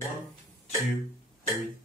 One, two, three.